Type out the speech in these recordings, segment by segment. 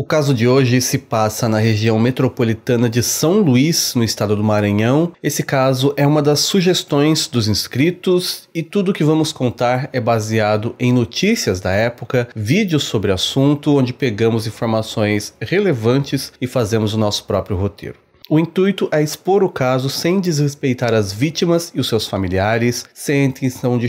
O caso de hoje se passa na região metropolitana de São Luís, no estado do Maranhão. Esse caso é uma das sugestões dos inscritos e tudo que vamos contar é baseado em notícias da época, vídeos sobre o assunto, onde pegamos informações relevantes e fazemos o nosso próprio roteiro. O intuito é expor o caso sem desrespeitar as vítimas e os seus familiares, sem a intenção de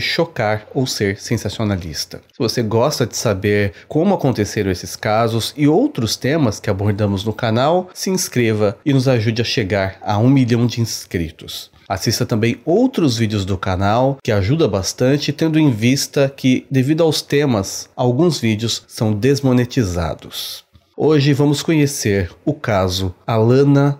chocar ou ser sensacionalista. Se você gosta de saber como aconteceram esses casos e outros temas que abordamos no canal, se inscreva e nos ajude a chegar a um milhão de inscritos. Assista também outros vídeos do canal, que ajuda bastante, tendo em vista que, devido aos temas, alguns vídeos são desmonetizados. Hoje vamos conhecer o caso Alana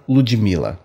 Ludmilla.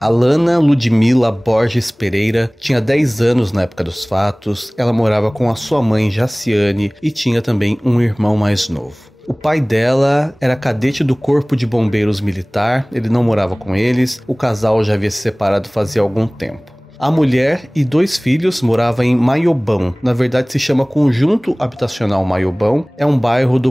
Alana Ludmila Borges Pereira tinha 10 anos na época dos fatos, ela morava com a sua mãe Jaciane e tinha também um irmão mais novo. O pai dela era cadete do Corpo de Bombeiros Militar, ele não morava com eles, o casal já havia se separado fazia algum tempo. A mulher e dois filhos moravam em Maiobão. Na verdade, se chama Conjunto Habitacional Maiobão. É um bairro do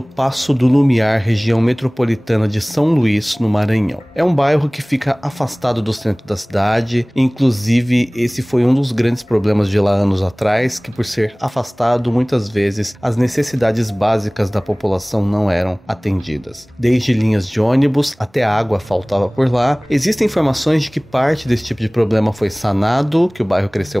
Passo do Lumiar, região metropolitana de São Luís, no Maranhão. É um bairro que fica afastado do centro da cidade. Inclusive, esse foi um dos grandes problemas de lá anos atrás, que por ser afastado, muitas vezes as necessidades básicas da população não eram atendidas. Desde linhas de ônibus até água faltava por lá. Existem informações de que parte desse tipo de problema foi sanado que o bairro cresceu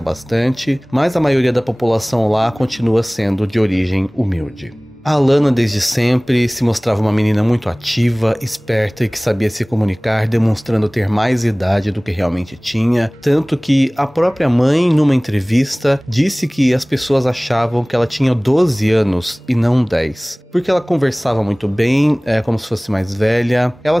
bastante, mas a maioria da população lá continua sendo de origem humilde. A Alana, desde sempre, se mostrava uma menina muito ativa, esperta e que sabia se comunicar, demonstrando ter mais idade do que realmente tinha. Tanto que a própria mãe, numa entrevista, disse que as pessoas achavam que ela tinha 12 anos e não 10 porque ela conversava muito bem, é, como se fosse mais velha. Ela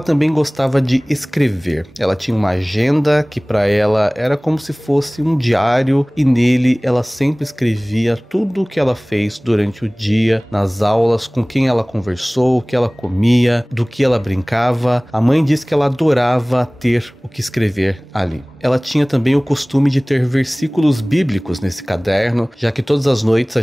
também gostava de escrever. Ela tinha uma agenda que para ela era como se fosse um diário e nele ela sempre escrevia tudo o que ela fez durante o dia, nas aulas, com quem ela conversou, o que ela comia, do que ela brincava. A mãe disse que ela adorava ter o que escrever ali ela tinha também o costume de ter versículos bíblicos nesse caderno, já que todas as noites a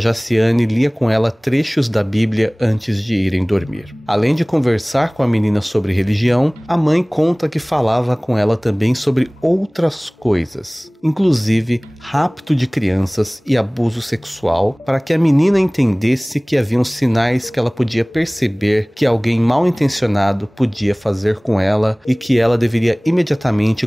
Jaciane lia com ela trechos da Bíblia antes de irem dormir. Além de conversar com a menina sobre religião, a mãe conta que falava com ela também sobre outras coisas, inclusive rapto de crianças e abuso sexual, para que a menina entendesse que haviam sinais que ela podia perceber que alguém mal intencionado podia fazer com ela e que ela deveria imediatamente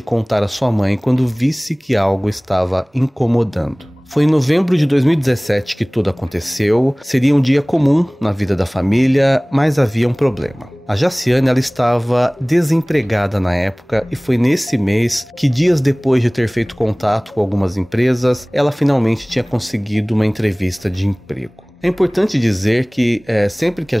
contar à sua mãe quando visse que algo estava incomodando. Foi em novembro de 2017 que tudo aconteceu. Seria um dia comum na vida da família, mas havia um problema. A Jaciane ela estava desempregada na época e foi nesse mês que dias depois de ter feito contato com algumas empresas, ela finalmente tinha conseguido uma entrevista de emprego. É importante dizer que é, sempre que a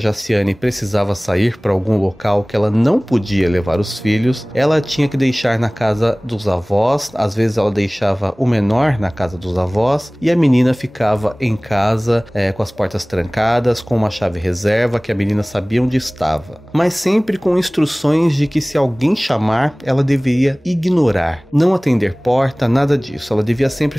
Jaciane precisava sair para algum local que ela não podia levar os filhos, ela tinha que deixar na casa dos avós. Às vezes ela deixava o menor na casa dos avós e a menina ficava em casa é, com as portas trancadas, com uma chave reserva que a menina sabia onde estava. Mas sempre com instruções de que se alguém chamar, ela deveria ignorar, não atender porta, nada disso. Ela devia sempre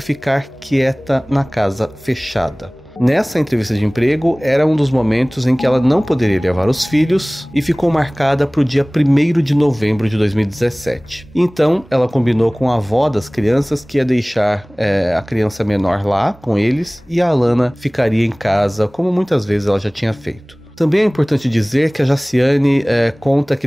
ficar quieta na casa fechada. Nessa entrevista de emprego, era um dos momentos em que ela não poderia levar os filhos e ficou marcada para o dia 1 de novembro de 2017. Então, ela combinou com a avó das crianças que ia deixar é, a criança menor lá com eles e a Alana ficaria em casa, como muitas vezes ela já tinha feito. Também é importante dizer que a Jaciane é, conta que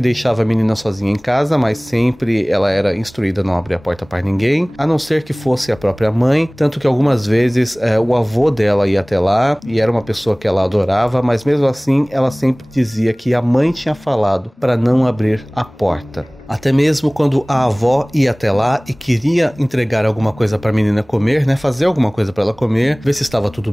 deixava a menina sozinha em casa, mas sempre ela era instruída a não abrir a porta para ninguém, a não ser que fosse a própria mãe. Tanto que algumas vezes é, o avô dela ia até lá e era uma pessoa que ela adorava, mas mesmo assim ela sempre dizia que a mãe tinha falado para não abrir a porta. Até mesmo quando a avó ia até lá e queria entregar alguma coisa para a menina comer, né? Fazer alguma coisa para ela comer, ver se estava tudo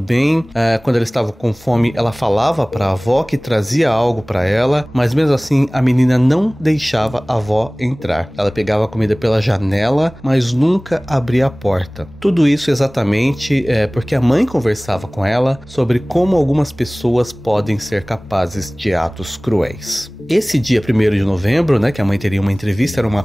bem. É, quando ela estava com fome, ela falava para a avó que trazia algo para ela, mas mesmo assim a menina não deixava a avó entrar. Ela pegava a comida pela janela, mas nunca abria a porta. Tudo isso exatamente é, porque a mãe conversava com ela sobre como algumas pessoas podem ser capazes de atos cruéis. Esse dia 1 de novembro, né, que a mãe teria uma entrevista era uma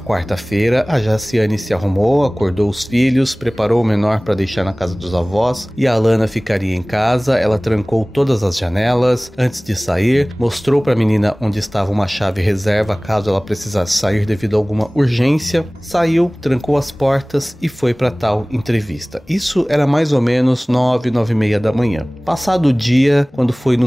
quarta-feira, a Jaciane se arrumou, acordou os filhos, preparou o menor para deixar na casa dos avós e a Alana ficaria em casa. Ela trancou todas as janelas antes de sair, mostrou para a menina onde estava uma chave reserva caso ela precisasse sair devido a alguma urgência. Saiu, trancou as portas e foi para tal entrevista. Isso era mais ou menos nove, nove e meia da manhã. Passado o dia, quando foi no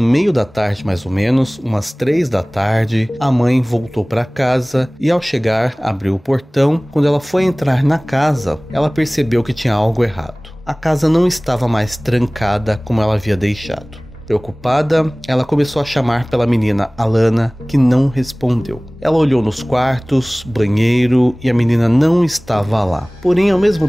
meio da tarde mais ou menos, umas três da tarde, a mãe voltou para casa e ao chegar abriu o portão. Quando ela foi entrar na casa, ela percebeu que tinha algo errado. A casa não estava mais trancada como ela havia deixado. Preocupada, ela começou a chamar pela menina Alana, que não respondeu. Ela olhou nos quartos, banheiro e a menina não estava lá. Porém, ao mesmo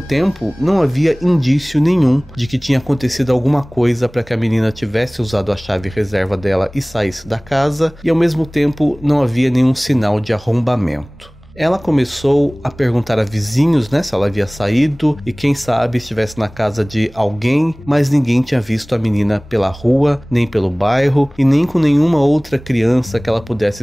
tempo, não havia indício nenhum de que tinha acontecido alguma coisa para que a menina tivesse usado a chave reserva dela e saísse da casa, e ao mesmo tempo não havia nenhum sinal de arrombamento. Ela começou a perguntar a vizinhos, né, se ela havia saído e quem sabe estivesse na casa de alguém, mas ninguém tinha visto a menina pela rua, nem pelo bairro e nem com nenhuma outra criança que ela pudesse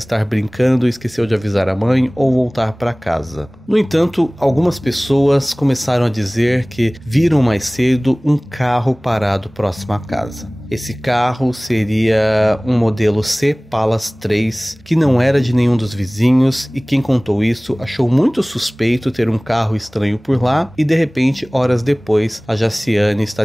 estar brincando esqueceu de avisar a mãe ou voltar para casa. No entanto, algumas pessoas começaram a dizer que viram mais cedo um carro parado próximo à casa. Esse carro seria um modelo C Palas 3, que não era de nenhum dos vizinhos, e quem contou isso achou muito suspeito ter um carro estranho por lá, e de repente, horas depois, a Jaciane está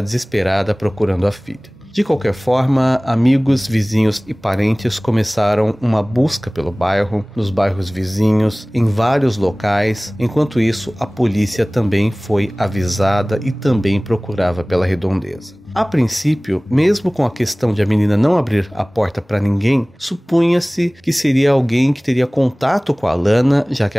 desesperada procurando a filha. De qualquer forma, amigos, vizinhos e parentes começaram uma busca pelo bairro, nos bairros vizinhos, em vários locais. Enquanto isso, a polícia também foi avisada e também procurava pela redondeza. A princípio, mesmo com a questão de a menina não abrir a porta para ninguém, supunha-se que seria alguém que teria contato com a Lana, já que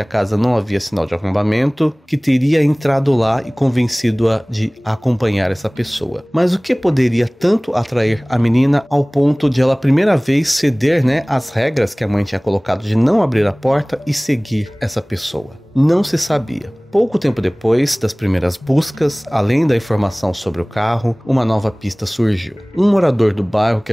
a casa não havia sinal de arrombamento, que teria entrado lá e convencido-a de acompanhar essa pessoa. Mas o que poderia tanto atrair a menina ao ponto de ela primeira vez ceder, né, às regras que a mãe tinha colocado de não abrir a porta e seguir essa pessoa? Não se sabia. Pouco tempo depois das primeiras buscas, além da informação sobre o carro, uma nova pista surgiu. Um morador do bairro que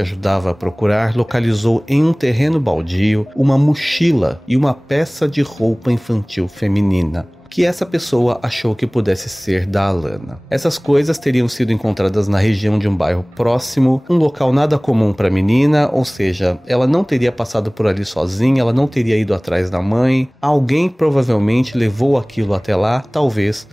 ajudava a procurar localizou em um terreno baldio uma mochila e uma peça de roupa infantil feminina que essa pessoa achou que pudesse ser da Alana. Essas coisas teriam sido encontradas na região de um bairro próximo, um local nada comum para a menina, ou seja, ela não teria passado por ali sozinha, ela não teria ido atrás da mãe. Alguém provavelmente levou aquilo até lá, talvez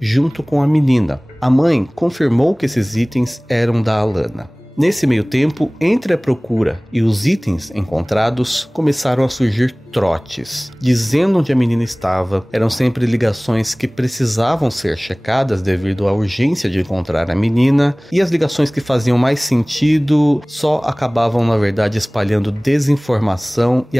junto com a menina. A mãe confirmou que esses itens eram da Alana. Nesse meio tempo, entre a procura e os itens encontrados, começaram a surgir trotes, dizendo onde a menina estava. Eram sempre ligações que precisavam ser checadas devido à urgência de encontrar a menina, e as ligações que faziam mais sentido só acabavam, na verdade, espalhando desinformação e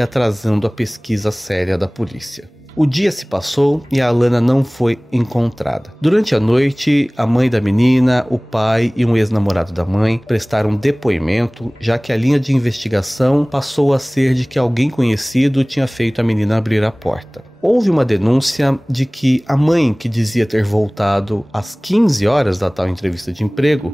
atrasando a pesquisa séria da polícia. O dia se passou e a Alana não foi encontrada. Durante a noite, a mãe da menina, o pai e um ex-namorado da mãe prestaram depoimento, já que a linha de investigação passou a ser de que alguém conhecido tinha feito a menina abrir a porta. Houve uma denúncia de que a mãe, que dizia ter voltado às 15 horas da tal entrevista de emprego,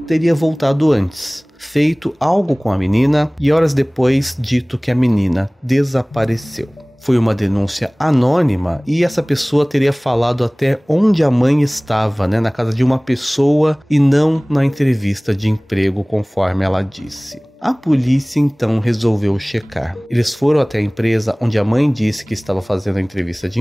teria voltado antes feito algo com a menina e horas depois dito que a menina desapareceu foi uma denúncia anônima e essa pessoa teria falado até onde a mãe estava, né, na casa de uma pessoa e não na entrevista de emprego, conforme ela disse. A polícia então resolveu checar. Eles foram até a empresa onde a mãe disse que estava fazendo a entrevista de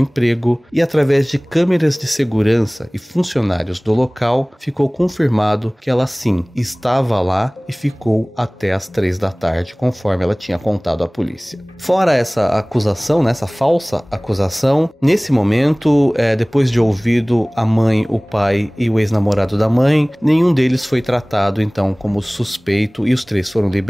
emprego e, através de câmeras de segurança e funcionários do local, ficou confirmado que ela sim estava lá e ficou até as três da tarde, conforme ela tinha contado à polícia. Fora essa acusação, né, essa falsa acusação, nesse momento, é, depois de ouvido a mãe, o pai e o ex-namorado da mãe, nenhum deles foi tratado então como suspeito e os três foram liberados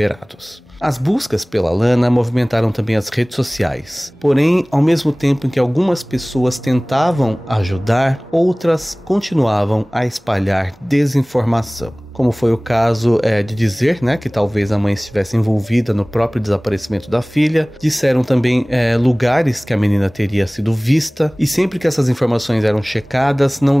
liberados. As buscas pela Lana movimentaram também as redes sociais. Porém, ao mesmo tempo em que algumas pessoas tentavam ajudar, outras continuavam a espalhar desinformação. Como foi o caso é, de dizer né, que talvez a mãe estivesse envolvida no próprio desaparecimento da filha. Disseram também é, lugares que a menina teria sido vista, e sempre que essas informações eram checadas, não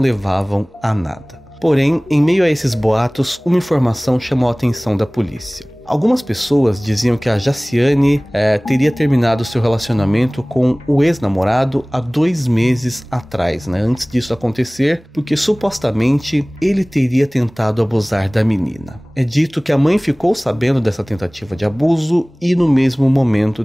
levavam a nada. Porém, em meio a esses boatos, uma informação chamou a atenção da polícia. Algumas pessoas diziam que a Jaciane é, teria terminado seu relacionamento com o ex-namorado há dois meses atrás, né? Antes disso acontecer, porque supostamente ele teria tentado abusar da menina. É dito que a mãe ficou sabendo dessa tentativa de abuso e no mesmo momento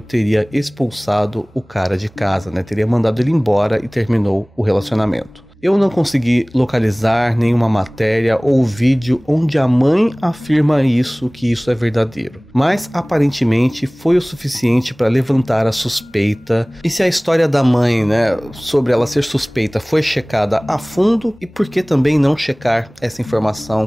teria expulsado o cara de casa, né? Teria mandado ele embora e terminou o relacionamento. Eu não consegui localizar nenhuma matéria ou vídeo onde a mãe afirma isso, que isso é verdadeiro. Mas aparentemente foi o suficiente para levantar a suspeita. E se a história da mãe, né, sobre ela ser suspeita foi checada a fundo e por que também não checar essa informação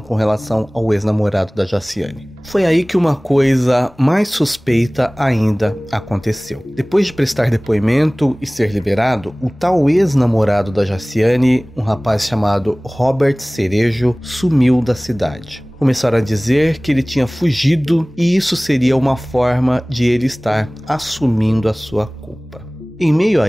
com relação ao ex-namorado da Jaciane? Foi aí que uma coisa mais suspeita ainda aconteceu. Depois de prestar depoimento e ser liberado, o tal ex-namorado da Jaciane, um rapaz chamado Robert Cerejo, sumiu da cidade. Começaram a dizer que ele tinha fugido e isso seria uma forma de ele estar assumindo a sua culpa. Em meio a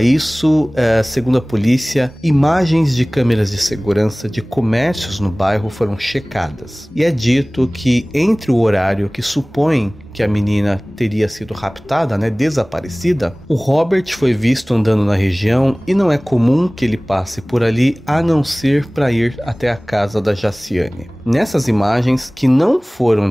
isso, é, segundo a polícia, imagens de câmeras de segurança de comércios no bairro foram checadas. E é dito que entre o horário que supõe que a menina teria sido raptada, né, desaparecida, o Robert foi visto andando na região e não é comum que ele passe por ali a não ser para ir até a casa da Jaciane. Nessas imagens que não foram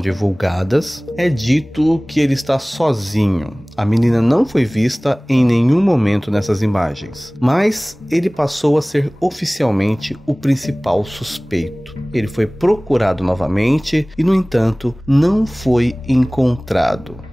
divulgadas, é dito que ele está sozinho. A menina não foi vista em nenhum momento nessas imagens, mas ele passou a ser oficialmente o principal suspeito. Ele foi procurado novamente e, no entanto, não foi encontrado,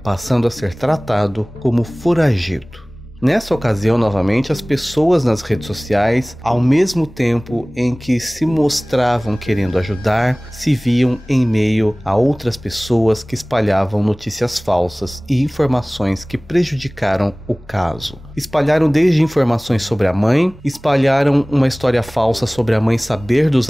passando a ser tratado como foragido. Nessa ocasião, novamente, as pessoas nas redes sociais, ao mesmo tempo em que se mostravam querendo ajudar, se viam em meio a outras pessoas que espalhavam notícias falsas e informações que prejudicaram o caso. Espalharam desde informações sobre a mãe, espalharam uma história falsa sobre a mãe saber dos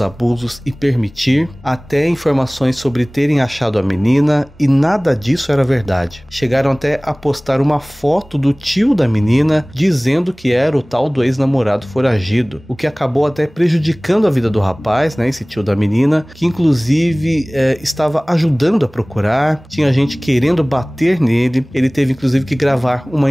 abusos e permitir, até informações sobre terem achado a menina e nada disso era verdade. Chegaram até a postar uma foto do tio da menina menina dizendo que era o tal do ex-namorado foragido, o que acabou até prejudicando a vida do rapaz, né, esse tio da menina, que inclusive é, estava ajudando a procurar, tinha gente querendo bater nele, ele teve inclusive que gravar uma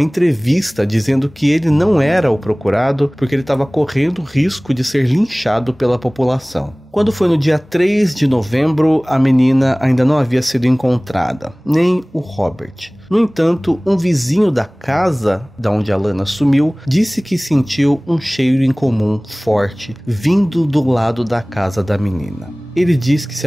entrevista dizendo que ele não era o procurado porque ele estava correndo risco de ser linchado pela população. Quando foi no dia 3 de novembro, a menina ainda não havia sido encontrada, nem o Robert. No entanto, um vizinho da casa da onde a Lana sumiu disse que sentiu um cheiro incomum forte vindo do lado da casa da menina. Ele diz que se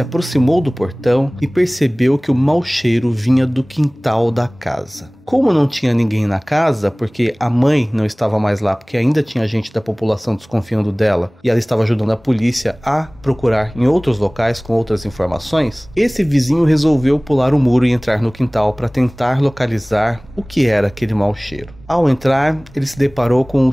aproximou do portão e percebeu que o mau cheiro vinha do quintal da casa. Como não tinha ninguém na casa, porque a mãe não estava mais lá, porque ainda tinha gente da população desconfiando dela e ela estava ajudando a polícia a procurar em outros locais com outras informações, esse vizinho resolveu pular o muro e entrar no quintal para tentar localizar o que era aquele mau cheiro. Ao entrar, ele se deparou com um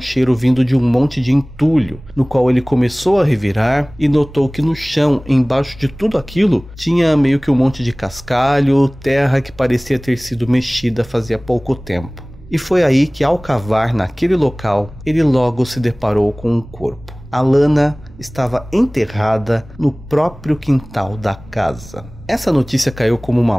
cheiro vindo de um monte de entulho, no qual ele começou a revirar e notou que no chão, embaixo de tudo aquilo, tinha meio que um monte de cascalho, terra que parecia ter sido mexida fazia pouco tempo. E foi aí que, ao cavar naquele local, ele logo se deparou com um corpo. A Lana estava enterrada no próprio quintal da casa. Essa notícia caiu como uma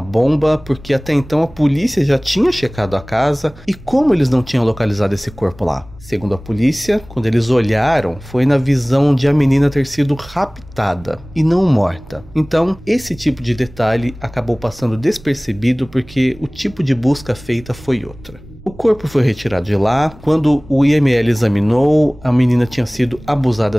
bomba porque até então a polícia já tinha checado a casa e como eles não tinham localizado esse corpo lá? Segundo a polícia, quando eles olharam, foi na visão de a menina ter sido raptada e não morta. Então, esse tipo de detalhe acabou passando despercebido porque o tipo de busca feita foi outra. O corpo foi retirado de lá. Quando o IML examinou, a menina tinha sido abusada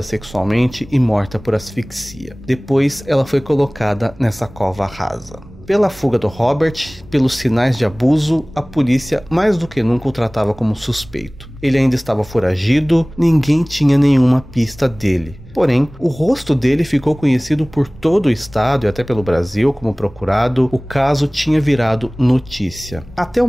sexualmente e morta por asfixia. Depois, ela foi colocada nessa cova rasa. Pela fuga do Robert, pelos sinais de abuso, a polícia mais do que nunca o tratava como suspeito. Ele ainda estava foragido, ninguém tinha nenhuma pista dele. Porém, o rosto dele ficou conhecido por todo o estado e até pelo Brasil como procurado. O caso tinha virado notícia. Até o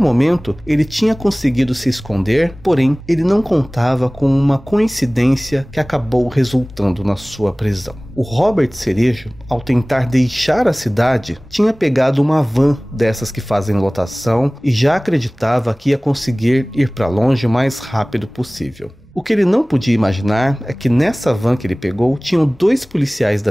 momento, ele tinha conseguido se esconder, porém, ele não contava com uma coincidência que acabou resultando na sua prisão. O Robert Cerejo, ao tentar deixar a cidade, tinha pegado uma van dessas que fazem lotação e já acreditava que ia conseguir ir para longe mais rápido possível. O que ele não podia imaginar é que nessa van que ele pegou tinham dois policiais da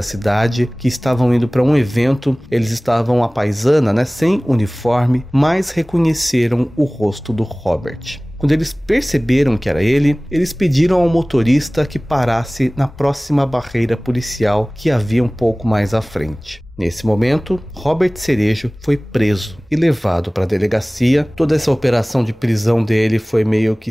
cidade que estavam indo para um evento. Eles estavam a paisana, né, sem uniforme, mas reconheceram o rosto do Robert. Quando eles perceberam que era ele, eles pediram ao motorista que parasse na próxima barreira policial que havia um pouco mais à frente. Nesse momento, Robert Cerejo foi preso e levado para a delegacia. Toda essa operação de prisão dele foi meio que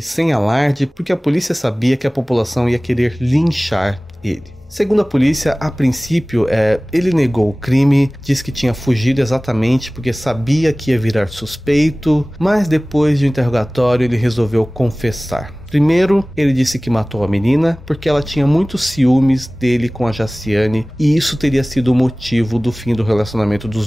sem alarde, porque a polícia sabia que a população ia querer linchar ele. Segundo a polícia, a princípio, é, ele negou o crime, disse que tinha fugido exatamente porque sabia que ia virar suspeito, mas depois de um interrogatório ele resolveu confessar. Primeiro, ele disse que matou a menina porque ela tinha muitos ciúmes dele com a Jaciane e isso teria sido o motivo do fim do relacionamento dos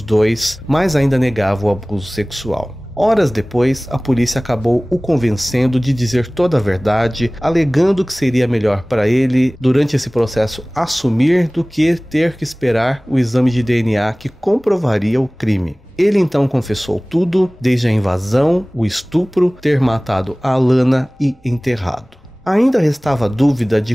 dois, mas ainda negava o abuso sexual. Horas depois, a polícia acabou o convencendo de dizer toda a verdade, alegando que seria melhor para ele, durante esse processo, assumir do que ter que esperar o exame de DNA que comprovaria o crime. Ele então confessou tudo, desde a invasão, o estupro, ter matado a Alana e enterrado. Ainda restava dúvida de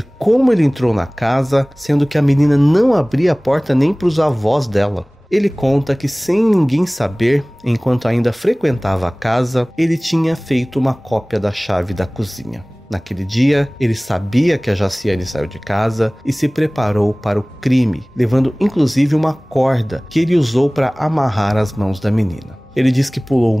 como ele entrou na casa, sendo que a menina não abria a porta nem para os avós dela. Ele conta que, sem ninguém saber, enquanto ainda frequentava a casa, ele tinha feito uma cópia da chave da cozinha. Naquele dia, ele sabia que a Jaciane saiu de casa e se preparou para o crime, levando inclusive uma corda que ele usou para amarrar as mãos da menina. Ele diz que pulou o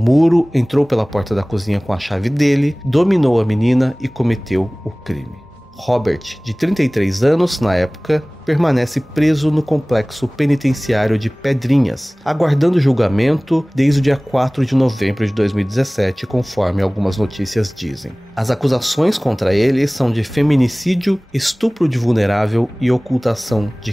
muro, entrou pela porta da cozinha com a chave dele, dominou a menina e cometeu o crime. Robert, de 33 anos na época, permanece preso no complexo penitenciário de Pedrinhas, aguardando julgamento desde o dia 4 de novembro de 2017, conforme algumas notícias dizem. As acusações contra ele são de feminicídio, estupro de vulnerável e ocultação de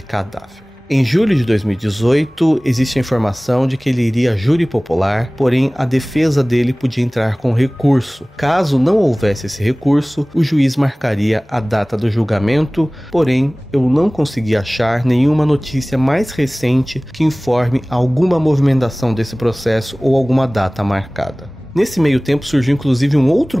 cadáver. Em julho de 2018, existe a informação de que ele iria a júri popular, porém a defesa dele podia entrar com recurso. Caso não houvesse esse recurso, o juiz marcaria a data do julgamento, porém eu não consegui achar nenhuma notícia mais recente que informe alguma movimentação desse processo ou alguma data marcada. Nesse meio tempo surgiu inclusive um outro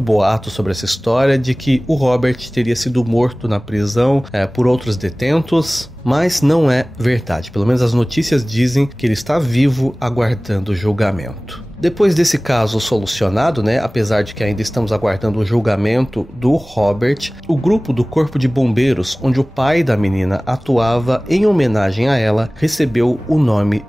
boato sobre essa história de que o Robert teria sido morto na prisão é, por outros detentos, mas não é verdade. Pelo menos as notícias dizem que ele está vivo aguardando o julgamento. Depois desse caso solucionado, né, apesar de que ainda estamos aguardando o julgamento do Robert, o grupo do Corpo de Bombeiros, onde o pai da menina atuava em homenagem a ela, recebeu o nome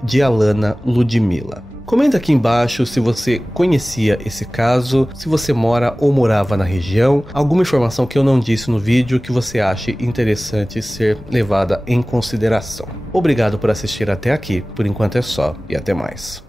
de Alana Ludmilla. Comenta aqui embaixo se você conhecia esse caso, se você mora ou morava na região, alguma informação que eu não disse no vídeo que você ache interessante ser levada em consideração. Obrigado por assistir até aqui, por enquanto é só e até mais.